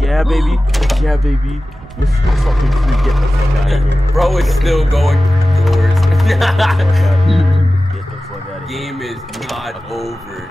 Yeah, baby. Yeah, baby. You're fucking free. Get the fuck out of here. Bro is still going doors. Get the fuck out. Get the fuck out of here. Game is not over.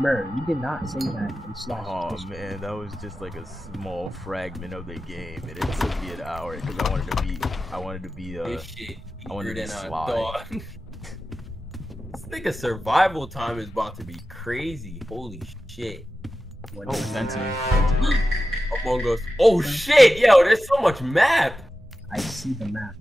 Bro, you did not say that in slash. Oh man, that was just like a small fragment of the game, and it took me an hour because I wanted to be, I wanted to be, uh, This shit I wanted to be than a sly. dog. this nigga survival time is about to be crazy. Holy shit. What oh, is- Fenton. Among Us. Oh shit, yo, there's so much map. I see the map.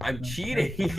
I'm cheating.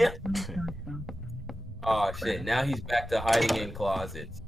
oh shit, now he's back to hiding in closets.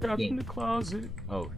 Trapped in the closet. Oh,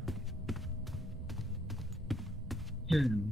Hmm.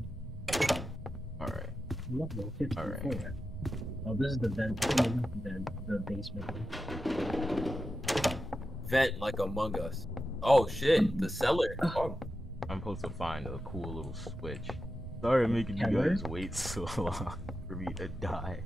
Alright. Alright. Oh, this is the vent. the vent. The basement. Vent like Among Us. Oh shit, the cellar. Oh, I'm supposed to find a cool little switch. Sorry, I'm making you guys wait so long for me to die.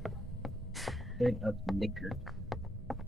Bit of liquor.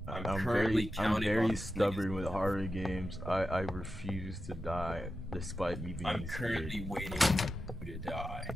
I'm I'm currently very, I'm very stubborn with horror games. I, I refuse to die despite me being I'm scared. currently waiting for you to die.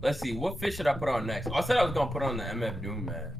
Let's see, what fish should I put on next? I said I was gonna put on the MF Doom man.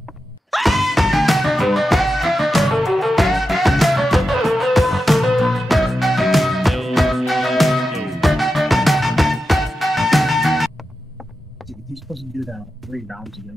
Do that three rounds ago.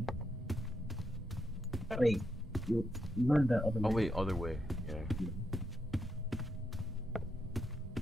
Wait, you you learned the other Oh way. wait, other way. Yeah.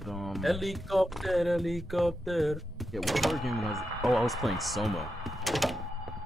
Um, Helicopter, helicopter. yeah, what horror game was? Oh, I was playing Soma.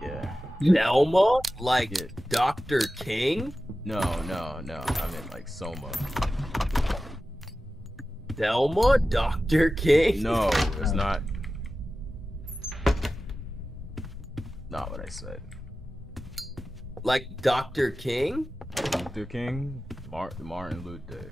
Yeah. Selma? Like Yeah. Dr. King? No, no, no. I meant like Soma. Selma? Dr. King? No, it's not. Not what I said. Like Dr. King? Luther King, Mar- Martin Luther.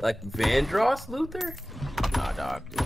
Like Vandross Luther? Nah, doctor.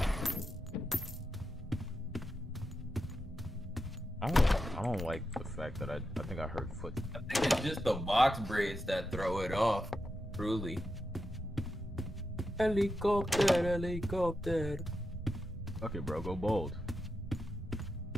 I don't. I don't like the fact that I. I think I heard foot. I think it's just the box braids that throw it off. Truly. Helicopter, helicopter. Okay, bro, go bold.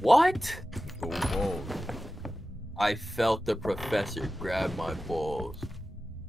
What? Go bold. I felt the professor grab my balls.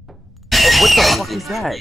What the fuck is that?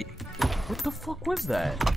What the fuck was that?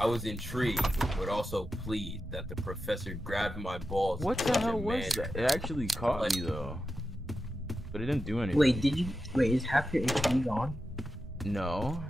I was intrigued, but also pleased that the professor grabbed my balls. What the hell was that? It actually caught Like- me though, but it didn't do anything. Wait, did you? Wait, is half your HP gone? No,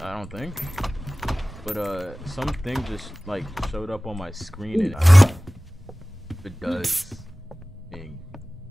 I don't think. But uh, something just like showed up on my screen and I, it does. Thing.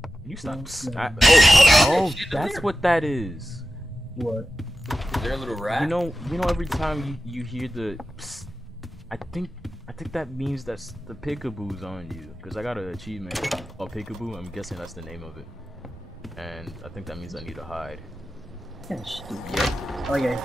Can you stop? s- I- oh, oh, oh, oh that's what that is. What? Is there a little rat? You know, you know, every time you you hear the, psst, I think I think that means that's the peekaboo's on you. Cause I got an achievement called peekaboo. I'm guessing that's the name of it. And I think that means I need to hide. Yeah, stupid. Yep. Oh yeah.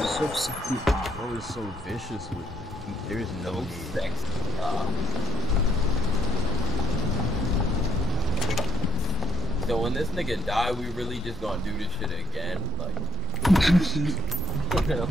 you So stupid. Bro is so vicious with. There's no no sex. Uh, so when this nigga die, we really just gonna do this shit again? Like,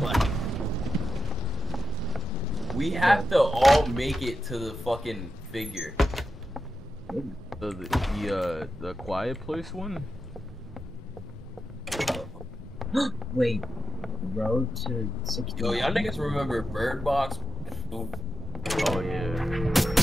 like we have to all make it to the fucking figure. The the the, uh, the quiet place one. Wait, road to 60. Yo, y'all niggas remember Bird Box? Oh yeah.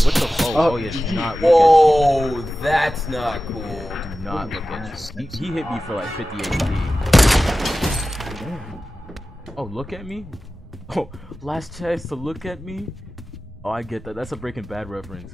What the? Oh, Oh. oh yeah. Do not look at. Whoa, that's not cool. Do not look at Yes, you. He, he hit me for like 50 HP. Oh, look at me. Oh, last chance to look at me. Oh, I get that. That's a Breaking Bad reference.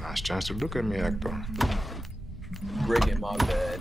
Last chance to look at me, actor. Breaking my bed.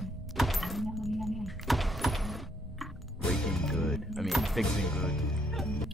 Fixing good.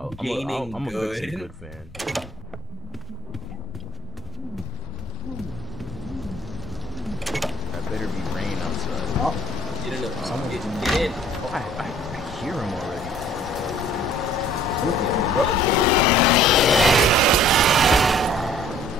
Oh, I'm a, Gaining oh, I'm a fixing good. good fan. That better be rain outside. Oh, Get in the Someone- get, get in. Oh, I, I, I hear him already.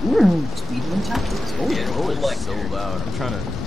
Ooh, speedrun tactics. Oh, yeah, Oh, it's like so loud. I'm trying to.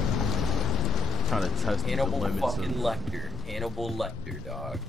Trying to test the Hannibal limits fucking of Lecter. Hannibal Lecter, dog.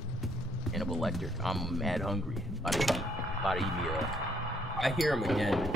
Hannibal Lecter. I'm mad hungry. About to eat. About to eat me a. I hear him again.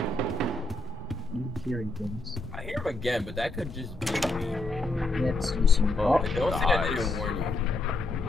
You hearing things. I hear him again, but that could just be me. Let's use some. Oh. Oh, don't say I didn't warn you.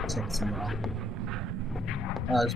check some out. Uh,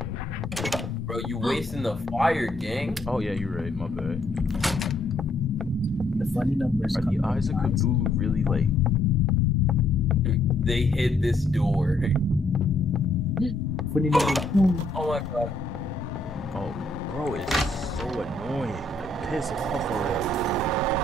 Bro, you wasting the fire, gang. Oh yeah, you're right. My bad. the funny numbers. Are the eyes of from. Cthulhu really like? They hid this door. Funny numbers. Oh my god. Oh, bro, it's so annoying. Like, piss off already.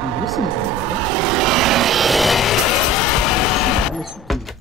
Dude, Listen to that. Listen to it.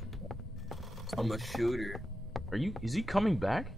I'm a shooter. Are you? Is he coming back?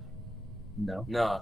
No. Nah.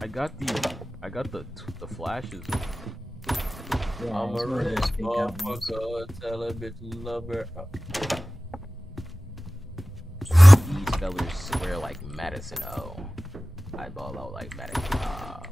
I got the. I got the the flashes. Yeah, I'm a one rich those fake out ones. motherfucker. Tell a bitch love her. These fellers swear like Madison. Oh, I ball out like Madison. Oh.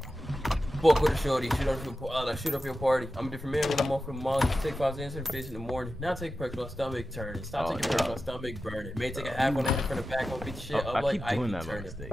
Fuck with a shorty, shoot up your uh, shoot up your party. I'm a different man when I'm off from months. Take five cents to the face in the morning. Now take perks while stomach turning. Stop Oh, taking no. perks while stomach burning. May take a half on the head from the back, I'll beat the shit Oh, up I like keep doing that by turning. mistake.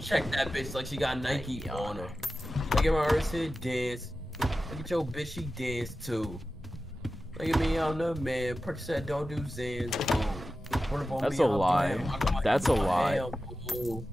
Check that bitch like she got Nike Yeah. on her. Look at my wrist hit dance. Look at your bitch, she dance too. Look at me, I'm the man. Perk that don't do Zans. Boom. Run up on That's a lie. blam. I got That's a lie. ham, boom.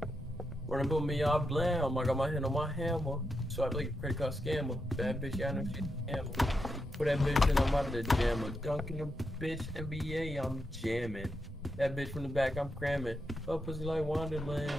Run up on me, I blam. I got my hand on my hammer. So I like a credit card scammer. Bad bitch, I know she's a scammer. Put that bitch in, I'm out of the jammer. Dunking a bitch, NBA, I'm jamming. That bitch from the back, I'm cramming. Her pussy like Wonderland.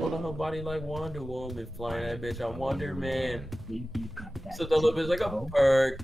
Holding her body like Wonder Woman. Flying that bitch, I'm Wonder Man. You, you got that. So the little bitch like a perk.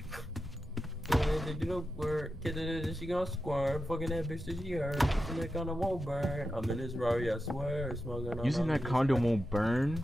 Yeah, They do the work, get it, she gonna squirt. Fucking that bitch that she hurt. Using that condom won't burn. I'm in this Rari, I swear. Smoking Using that condom won't burn.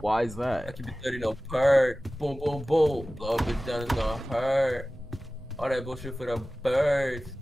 Why is that? I that? keep it 30, no perk. Boom, boom, boom. Blow a bitch down, it's gonna hurt. All that bullshit for the birds.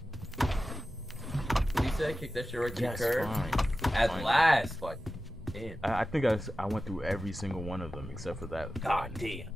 What he said? Kick that shit right to Yes, the curb. fine. At fine. last, like, damn. I, I think I, s- I went through every single one of them except for that. God damn.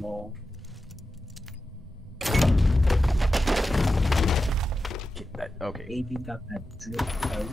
lol. Ki- that- Okay. AB got that drip coat.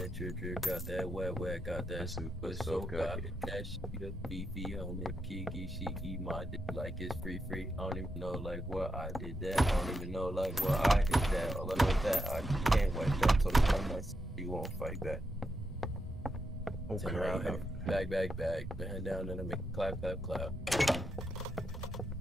Baby got that drip drip, got that wet wet, got that super super so got it. that shit a beefy on it, kiki shiki, my dick like it's free free. I don't even know like what I did that. I don't even know like what I did that. All I know is that I can't wipe that. So I'm like, you won't fight back. Turn around, bag hit back back back, bend down, and I make a clap clap clap.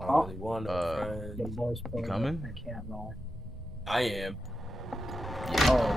I Oh. don't really want no Uh, friends. The boys pulling up. coming? I can't lie. I am. Oh,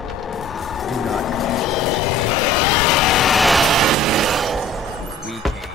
We came.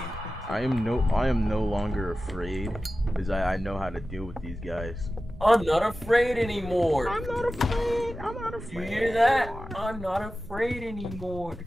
I am no. I am no longer afraid because I, I know how to deal with these guys. I'm not afraid anymore. I'm not afraid. I'm not afraid. You hear that? I'm not afraid anymore.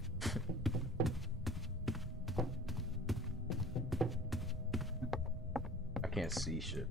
I can't see shit,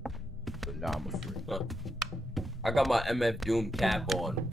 but now I'm afraid. Uh, I got my MF Doom cap on.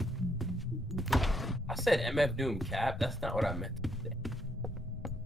I said MF Doom cap. That's not what I meant to say.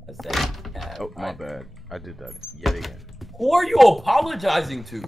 I said cap. Oh my I- bad. I did that yet again. Who are you apologizing to?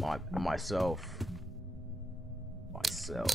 My myself. Myself.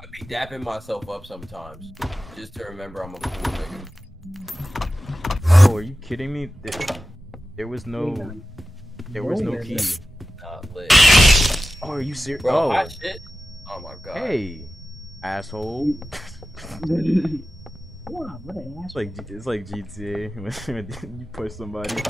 I be dapping myself up sometimes just to remember I'm a cool nigga. Oh, are you kidding me? There, there was no. There was no key. Not lit. Oh, are you serious? Bro, Oh, shit. Oh my god. hey, asshole. Wow, what an ass. It's like it's like GTA when you push somebody.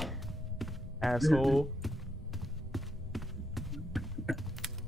Asshole.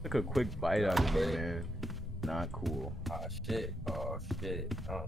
Took a quick bite out of me, man. Not cool. Oh shit. Oh shit. Oh.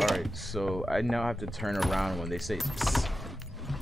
Alright, so I now have to turn around when they say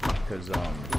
because um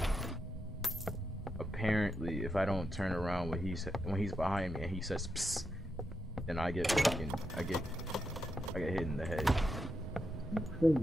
apparently if I don't turn around when he's when he's behind me and he says Psst, then I get fucking I get I get hit in the head. Crazy.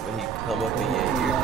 When he come up in your ear.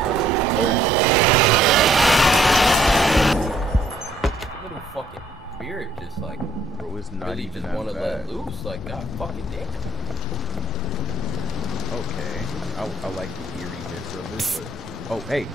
Little fucking spirit just like Bro, it's not really even just wanna bad. let loose. Like god fucking damn. Okay, I, I like the eerie of this way. Oh, hey.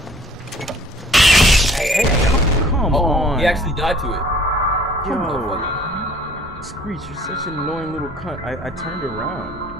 Hey, hey, come, come Oh, on. he actually died to it. Yo, Screech, you're such an annoying little cunt. I, I turned around.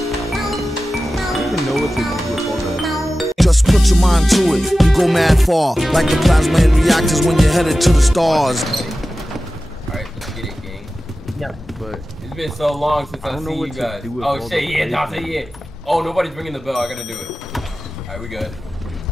I don't even know what to do with all the. Just put your mind to it, you go mad far, like the plasma in reactors when you're headed to the stars. Alright, let's get it, gang. Yeah. But It's been so long since I I, don't know see what you to guys. do with oh, all Oh the shit, yeah, Dante, places. yeah. Oh, nobody's ringing the bell. I gotta do it. Alright, we good.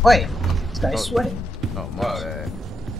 Wait, this guy's Oh. sweating. oh my Oh. bad.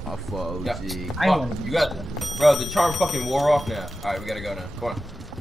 My fault, Yeah. I Fuck, wanna you got, bro. The charm fucking wore off now. All right, we gotta go now. Come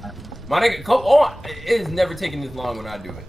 on, my nigga. Come on. It is never taking this long when I do it,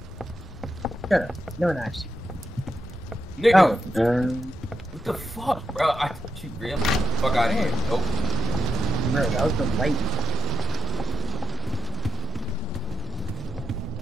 Shut up. No one asked you. nigga. Oh, What the fuck, bro? I you really fuck out of here. Nope. bro, that was the light.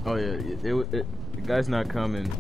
Oh yeah, it, it, it, the guy's not coming.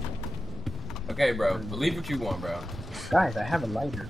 Okay, bro. Believe what you want, bro. Guys, I have a lighter.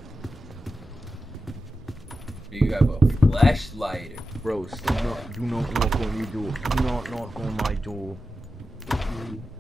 You have a flashlight. Bro, do not, do not knock on your door. Do not knock on my door.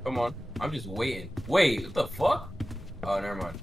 Come on. I'm just waiting. Wait, what the fuck? Oh, never mind.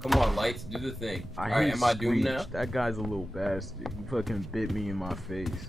Come on, lights, do the thing. I All right, hate am I doomed now? That guy's a little bastard. He fucking bit me in my face.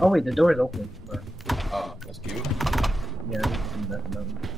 Oh wait, the door is open. Oh, that's cute. Yeah.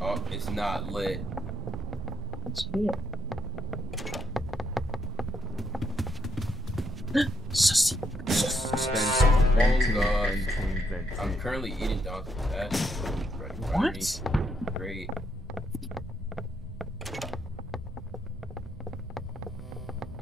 Oh, it's not lit. It's here. Sussy. Venting, God. I'm currently eating ass. Ready. What? Great.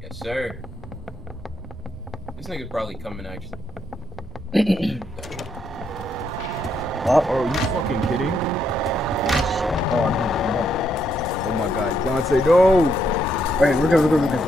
Yes, sir. This nigga's probably coming actually. Oh, are you fucking kidding? oh, I'm Oh my god, Dante, no! Alright, we're good, we're good, we're good.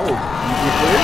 Oh, you, you clear?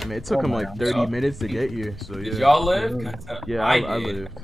I mean, it took Oh him like God. 30 Y'all- minutes to get here, so yeah. Did y'all live? Yeah, I, I, I, lived.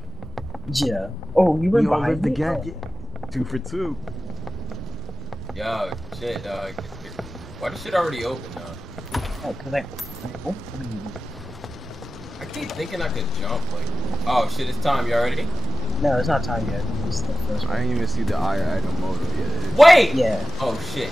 Yeah. Oh, you were We all behind lived me? again. Oh. Two for two. Yo, shit, dog. Why this shit already open now? Oh, cause I. Oh, I keep thinking I could jump like. Oh shit, it's time. You ready? no, it's not time yet. It's the first I didn't even see the eye item motor yet. Wait. Yeah. Oh shit,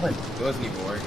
What? it wasn't even working.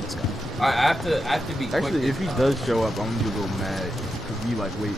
Let's go. I I have to. I have to be. quick Actually, if he time. does show up, I'm gonna be a little mad. Cause we like, wait,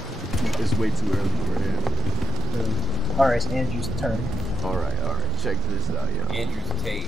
it's way too early for him. Alright, it's Andrew's turn. Alright, alright, check this out, yo. Andrew's Tate.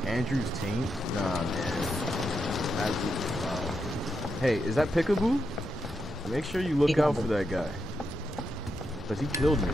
Love that. Andrew's team? Nah, man. Absolutely foul. Hey, is that Pickaboo? Make sure you look out for that guy. Cause he killed me.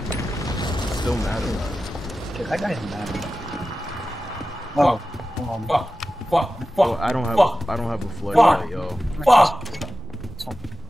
Still mad about it. Shit, that guy's mad. Oh, um, Fuck. Fuck. Fuck. Oh, I don't have Fuck. a, I don't have a flashlight, yo. Fuck.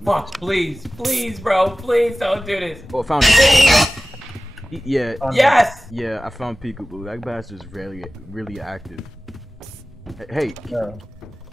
Fuck. Please. Please, bro. Please don't do this. Oh, I found it. Yeah, Oh. Yes. yeah, I found Peekaboo. That bastard's really, really active. Hey, Hey, Bro.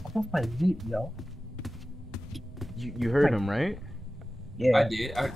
I'm off my meat, yo. you, you heard him, right? Yeah. I did. I,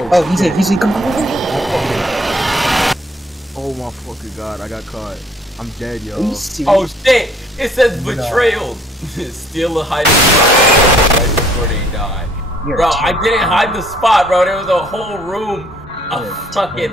Oh, he's in, he's in, come on, come on. Oh my fucking god, I got caught. I'm dead, yo. You serious? oh shit! It says No. betrayal. Steal a hiding spot right before they die. You're Bro, I didn't hide the spot, bro. There was a whole room of You're a fucking.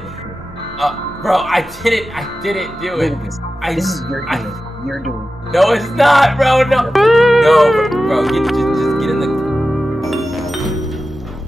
Uh, bro, I didn't. I didn't do it. Look this. I. This is your I- doing. You're doing. No, it's not, bro. No. No, bro. bro get, just, just get in the.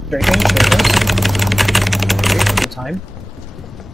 Straight in, straight in. Okay, good time.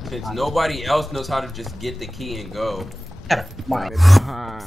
Since nobody else knows how to just get the key and go. Shut up. Mine. Behind.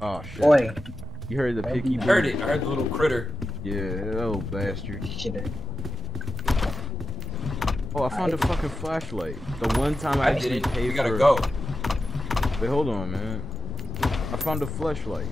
Oh shit. Boy. You heard the picky I heard it. I heard the little critter. Yeah, that little bastard. Shit. Oh, I found a fucking flashlight. The one time I, I didn't. paid We gotta for. go. Wait, hold on, man. I found a flashlight.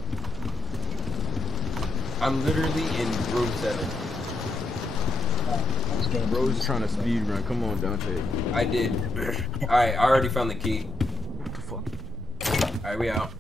I'm literally in room seven. This game. Bro's trying to speed run. Come on, Dante. I did. Alright, I already found the key. What the fuck? Alright, we out.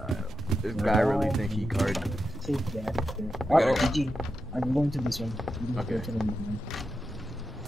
Uh, this guy really think he carded. Take that. We gotta go. I'm going to this one. Okay. to the one.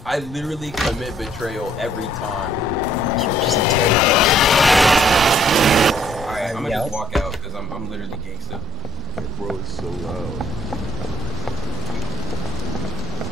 I literally commit betrayal every time. You're just a terrible- I'm literally gangsta. Bro, it's so loud.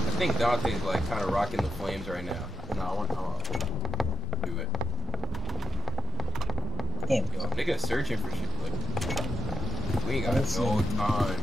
I think Dante's like kind of rocking the flames right now. No, I want to do it. Damn. Yo, nigga searching for shit. Like, we ain't got Let's no see. time.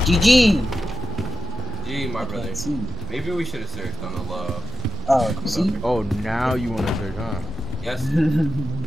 GG. Gee, my brother. see. Maybe we should have searched on the love. Oh, see? Oh, now you want to search, huh? Yes.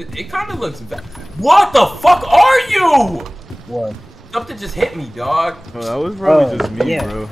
it it kind of looks. Va- what the fuck are you? what? Something just hit me, dog. Oh, that was probably Oh, just me, yeah. bro.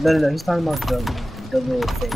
No, no, no. He's talking about the the little thing.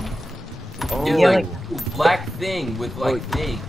Oh, It's Yeah, like like- black thing with like Oh. things.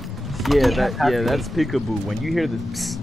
yeah, Yeah, that, happy. yeah, that's peekaboo. When you hear the psst,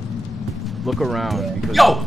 look around Yeah. because Yo,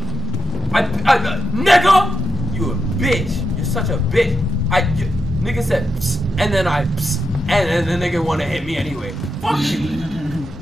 I, I, uh, nigga, you a bitch. You're such a bitch. I, you, nigga said, Psst, and then I, Psst, and then the nigga want to hit me anyway. Fuck you.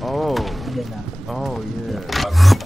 Oh, He oh yeah.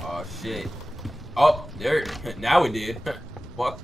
oh shit. Oh, there. Now it did. Fuck.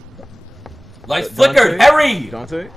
Lights Uh, flickered. Dante? Hurry. Dante?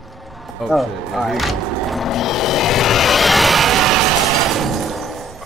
Oh, Oh, shit. Yeah, alright.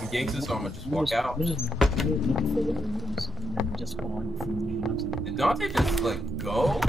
I'm gangster, so I'm gonna just walk out. Just we're looking for little rooms and then just go from you know what I'm Did Dante just like go?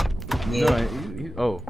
Yeah, No, he, he, oh.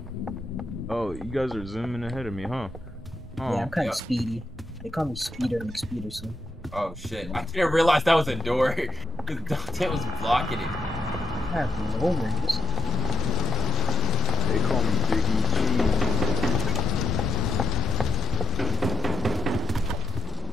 Oh, you guys are zooming ahead of me, huh? Oh. yeah, I'm kind Yeah. of speedy. They call me Speeder and Speeder, so Oh shit! I didn't realize that was a door. Cause Dante was blocking it. I have no over They call me Biggie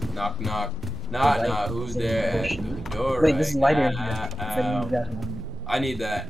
G. Knock knock. Knock Right. knock. Who's there at wait, the door? Wait, this is lighter in now? here. If any of you guys want I need that.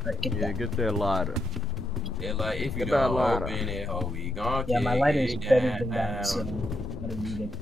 Alright, get Yeah, that. get that lighter. Yeah, like if you Get that don't lighter. open it, ho, we gon' Yeah, my kick lighter is better than that, so I don't need it.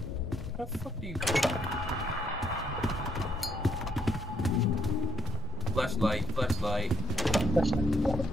What the fuck do you? Flashlight, flashlight. Flashlight.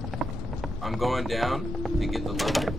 I'm going down to get the lever.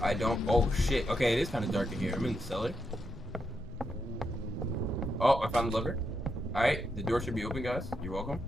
I don't. Oh shit. Okay, it is kind of dark in here. I'm in the cellar. Oh, I found the lever. All right, the door should be open, guys. You're welcome.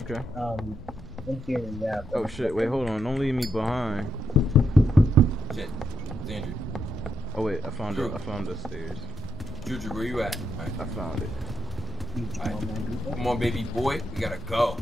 Okay. Um, in here, yeah. Oh shit, wait, hold on. Don't leave me behind. Shit, it's Andrew. Oh wait, I found it. I found the stairs. Juju, where you at? All right, I found it. You Alright. know, man, do come on, baby boy. We gotta go.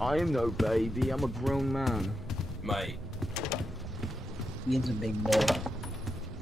I am no baby, I'm a grown man. Mate, that. He is a big boy.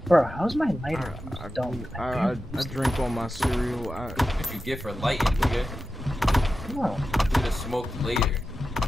Bro, how's my lighter? I, Don't. I, I, I drink all my cereal. I, what you get for lighting, nigga? Come on. Should have smoked later.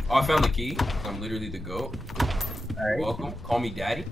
Oh, I found the key. I'm literally the goat. Alright. Welcome. Call me daddy.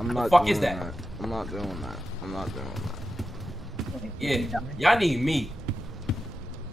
I'm not fuck doing is that? I'm not doing that. I'm not doing that. Yeah, y'all need me.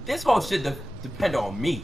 This whole shit de- depend on me.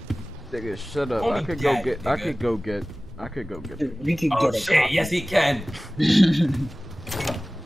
Nigga, shut up. Call I me could go daddy, get. I could go get. I could go get. Dude, we could Oh get shit, yes he can.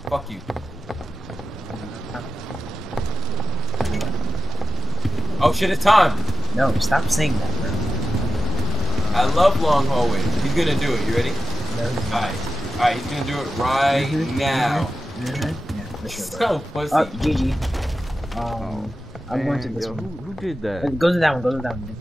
Fuck you. Oh shit, it's time. No, stop saying that, bro. I love long hallways. He's gonna do it. You ready? No. Alright. Alright, he's gonna do it right Mhm, now. Mm-hmm. Yeah, for sure. So pussy. Oh, GG. Um, I'm going to this yo, one. Who, who did that? Uh, Go to that one, go to that one.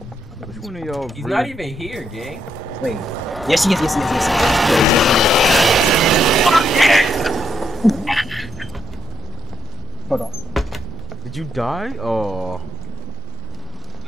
Which one of y'all? He's really- not even here, gang. Wait. Yes, he is, yes, yes, yes, yes. Hold on. Did you die? Oh.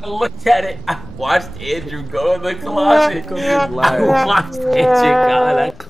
I looked at it. I watched Andrew go in the closet. Pick up. I watched Andrew go in the closet.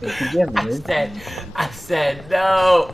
Wait, could I said, I said no.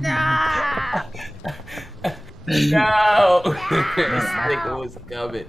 no. No, this nigga was coming.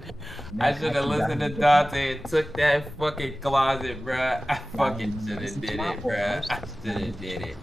I should have listened to Dante and took that fucking closet, bruh. I fucking should have did it, bruh. I should have did it.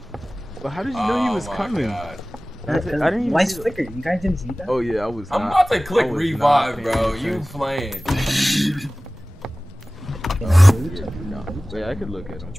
But how did you know he Oh was coming? God. I didn't- I didn't even Lights see the- flickered. You guys didn't see that? Oh yeah, I was. I'm not- about to click revive, bro. You playing. In the food? Yeah, no. Wait, I could look at him.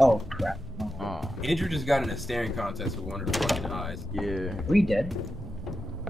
Oh crap. Oh. Andrew just got in a staring contest with one of the fucking eyes. yeah. Are we dead?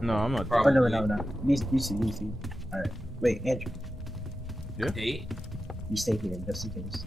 No, I'm not. Probably. Oh no, no, no. You, you see, you see. Alright. Wait, Andrew. Eight. You stay here just in case.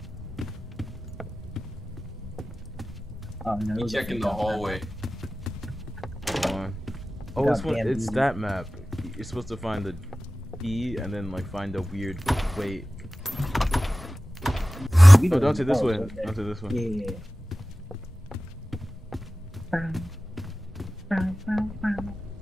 Oh no. it You was checking the don't- hallway. One. Oh, it's one. It's dude. that map. You're supposed to find the key and then like find a weird way. We Oh, don't- don't say this way. okay. Don't say this way. Yeah, yeah, yeah.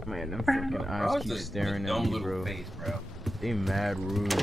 Man, them fucking eyes it's keep a- a staring at me, bro. face, bro. They mad rude.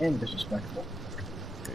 And disrespectful.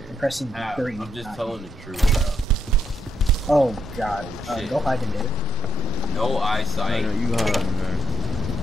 I'm pressing Ah, 3 I'm just not telling the truth, Oh god. Oh, Uh, shit. go hide in there. bro. No I eyesight. know you hard, man.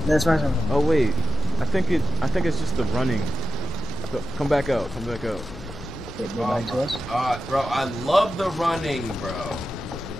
That's why I'm Oh wait, I think it. I think it's just the running. Go- Come back out. Come back out. Wait, go Oh back to us. god, bro, I love the running, bro.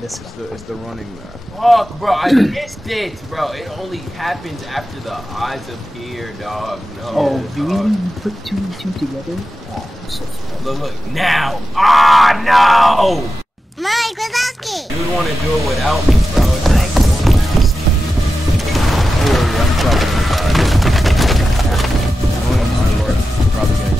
This It's guy. the it's the running man. Fuck, bro, I missed it, bro. It only happens after the eyes appear, dog. No. Oh, dog. really? You put two and two together? Oh, I'm so sorry. Look, look, now. Ah, no! Mike Wazowski! You would want to do it without me,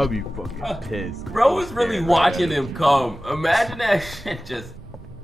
I would be fucking pissed. Bro was really Staring watching him come. Imagine that shit just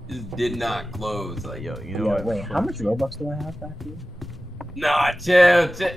just did not close. Like, Yo, you know Yeah, what? wait, how much Robux do I have back here? nah, chill, chill.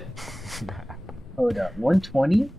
Hold up, 120?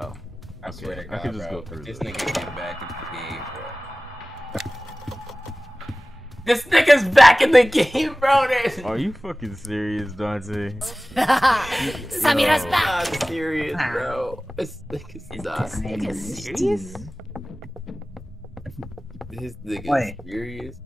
oh, I Okay, swear to I God, could just bro. go through this this. nigga get back into the game, bro. This nigga's back in the game, bro. There's are you fucking serious, Dante? Samira's Yo. back! not serious, ah. bro. This nigga's not nigga serious. This nigga's Wait. serious.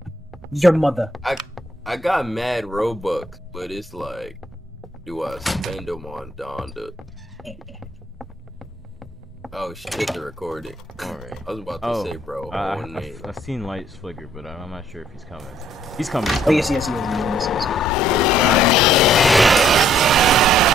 Your mother. I I got mad Robux, but it's like, do I spend them on Donda? Eh, eh. Oh shit, the recording. Alright. I was about to Oh, say, bro, I, whole I, name. I've, I've seen lights flicker, but I'm not sure if he's coming. He's coming. Oh, yes, yes, yes, yes, yes, yes.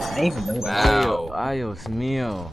I didn't even know that. Wow. Ayos mío.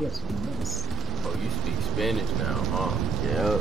Yes, yes. Oh, you speak Spanish now, huh? Yep.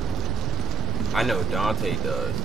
I know Dante does.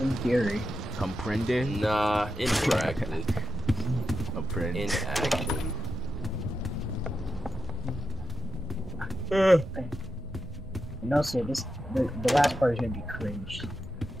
In theory. Comprende? Nah, in practice, Comprende. in action. Uh. And also, this the, the last part is gonna be cringe.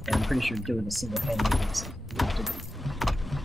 And I'm pretty sure doing a single handed is have to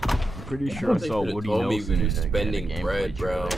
I'm pretty Yeah, sure I saw could've Woody told me Nelson we in was the, spending bread, bro.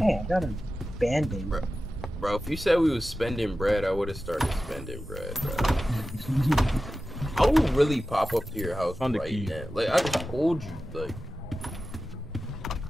Hey, I got a band-aid. Bro. Bro, if you said we was spending bread, I would have started spending bread, bro. I will really pop up to your house Found right key. now. Like I just told you, like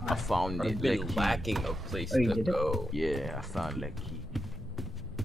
I found I've it. been that key. lacking a place Oh, to did it? go. Yeah, I found that key.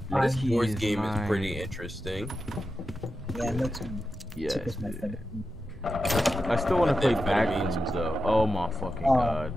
This key boys is game is pretty interesting. Yeah, that's one. Yes. Dude. I still want to play Amphetamines. Backrooms though. Oh my fucking Oh. god.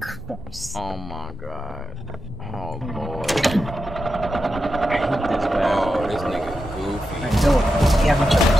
Christ. Oh my god. Oh lord. I hate this Oh, this nigga goofy. I know. We haven't checked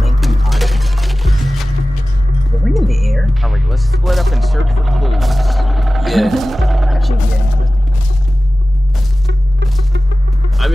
Lincoln We're in the air. Alright, let's split up and search for clues. Yeah. Actually, yeah.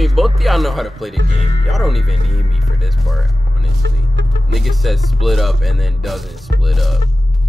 Mean, both of y'all know how to play the game. Y'all don't even need me for this part, honestly. Nigga says split up and then doesn't split up.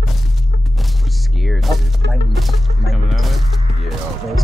I'm scared, Oh, dude. my my Coming that way? Yeah. place.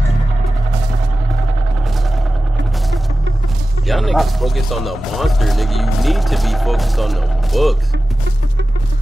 Y'all niggas focus on the monster, nigga. You need to be focused on the books.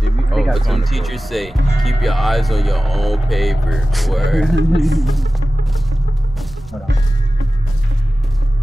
Did Oh, But some the teachers say, keep your eyes on your own paper. Word.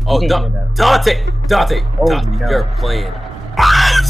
Hold on. Oh, didn't Da- hear that. Dante! Dante! Oh, Dante, no. you're playing. I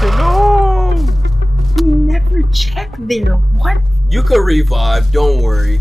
said no. You never check there. What? You could revive, don't worry.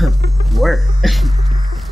Word.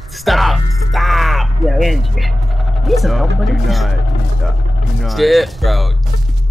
Stop! Stop! yeah, Andrew. He's a No, help, do buddy. not. Do not. Shit, bro.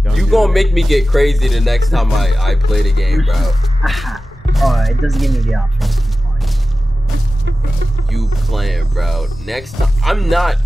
Don't You do gonna that. make me get crazy the next time I, I play the game, bro. Aha. Oh, it doesn't give me the option. You playing, bro. Next time, I'm not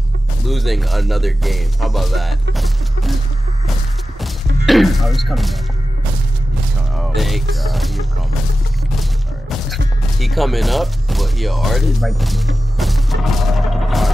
losing another game. How about that? I was coming up. He's coming. Oh, Thanks. God, you're coming. Alright. he coming up, but he an artist. Right.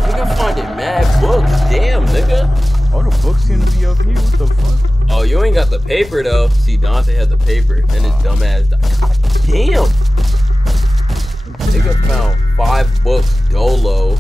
Nigga finding mad books. Damn, nigga. All the books seem to be up here. What the fuck? Oh, you ain't got the paper though. See, Dante had the paper. Then his uh. dumbass. Di- God damn. Nigga found five books dolo.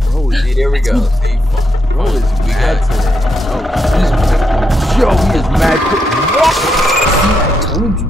Bro, is See, there we go. See, bro is we mad got today. Oh, yo, he is mad. quick. Told you.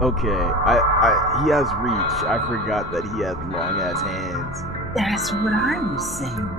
Okay, I, I, he has reach. I forgot that he has long ass hands. That's what I was saying.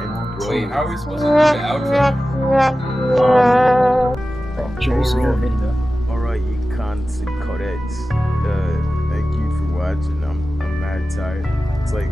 And bro, Wait, how are we supposed to do the outro? um, Joe's video. All right, you cons and codettes. Uh, thank you for watching. I'm, I'm mad tired. It's like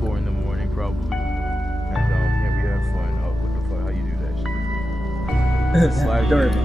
four in the morning probably. And um, yeah, we have fun. Oh, what the fuck? How you do that shit? Slide Durable.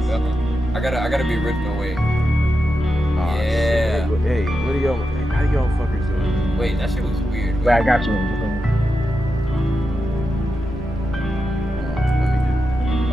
I gotta, I gotta be written away. Aw, shit. Yeah. Hey, Hey, what are y'all? How y'all fuckers doing? wait, that shit was weird. Wait, I got you. Angel. Let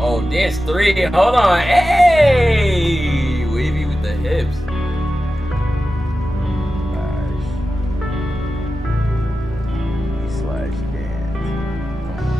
Oh, dance three. Hold on. Hey,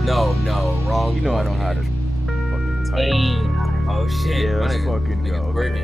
No, no, wrong. You know I don't know how to fucking type. Hey, Oh shit. Yeah, let's fucking go, working.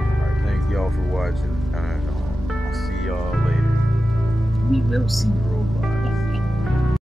Alright, thank y'all for watching. And um, I'll see y'all later. we will see. Robot.